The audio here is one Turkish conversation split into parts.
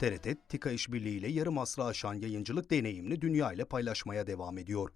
TRT, TİKA işbirliğiyle yarım asrı aşan yayıncılık deneyimini dünya ile paylaşmaya devam ediyor.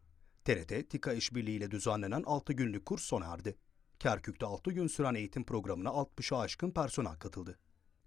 TRT, TİKA işbirliğiyle düzenlenen 6 günlük kurs sona erdi. Kerkük'te 6 gün süren eğitim programına 60'a aşkın personel katıldı.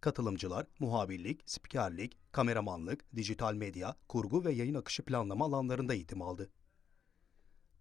Katılımcılar, muhabirlik, spikerlik, kameramanlık, dijital medya, kurgu ve yayın akışı planlama alanlarında eğitim aldı.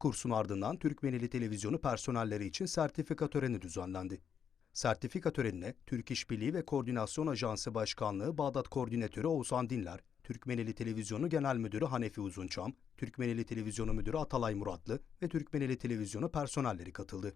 Kursun ardından Türkmeneli Televizyonu personelleri için sertifika töreni düzenlendi. Sertifika törenine Türk İşbirliği ve Koordinasyon Ajansı Başkanlığı Bağdat Koordinatörü Oğuzhan Dinler, Türkmeneli Televizyonu Genel Müdürü Hanefi Uzunçam, Türkmeneli Televizyonu Müdürü Atalay Muratlı ve Türkmeneli Televizyonu personelleri katıldı.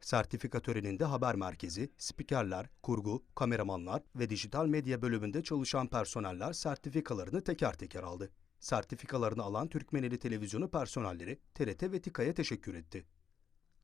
Sertifika töreninde haber merkezi, spikerler, kurgu, kameramanlar ve dijital medya bölümünde çalışan personeller sertifikalarını teker teker aldı. Sertifikalarını alan Türkmeneli Televizyonu personelleri TRT ve TİKA'ya teşekkür etti.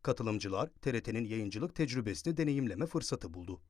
Katılımcılar TRT'nin yayıncılık tecrübesini deneyimleme fırsatı buldu.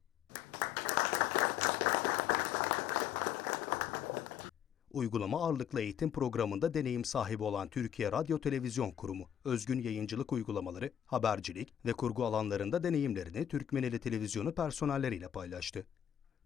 Uygulama ağırlıklı eğitim programında deneyim sahibi olan Türkiye Radyo Televizyon Kurumu, özgün yayıncılık uygulamaları, habercilik ve kurgu alanlarında deneyimlerini Türkmeneli Televizyonu personelleriyle paylaştı.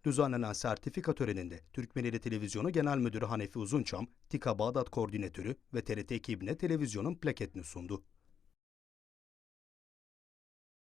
Düzenlenen sertifika töreninde Türkmeneli Televizyonu Genel Müdürü Hanefi Uzunçam, TİKA Bağdat Koordinatörü ve TRT ekibine televizyonun plaketini sundu.